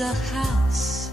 a house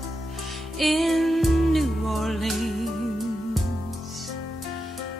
in New Orleans.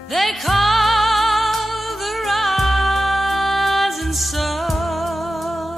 They call the rising sun,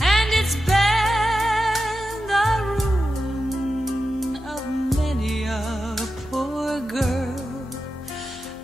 and it's been the ruin of many a poor girl.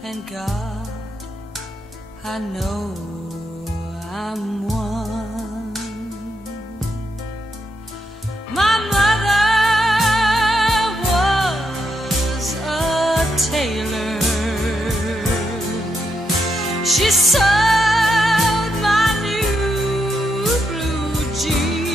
And God, I know I'm one. She sewed my new blue jeans.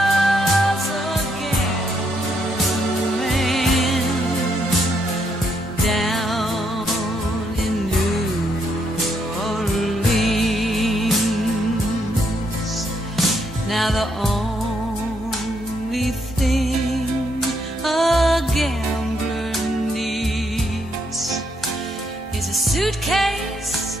Suitcase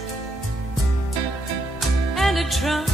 and a trunk.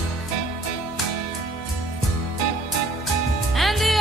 And the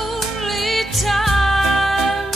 only time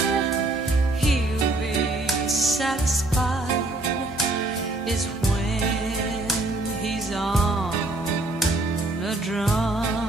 he'll be satisfied is when he's on a drum.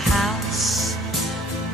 House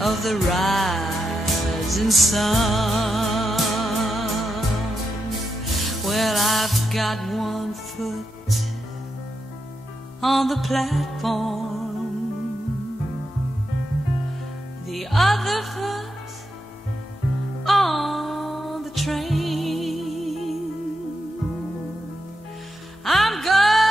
of the rising sun. Well, I've got one foot on the platform, the other foot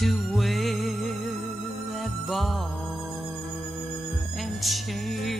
to wear that ball and chain.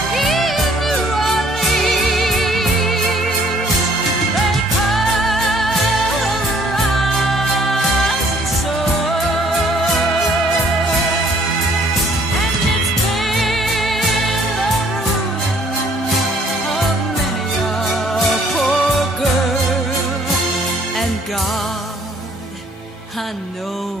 I know.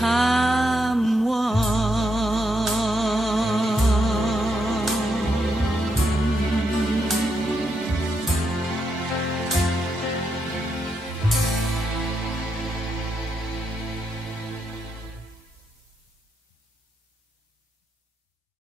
I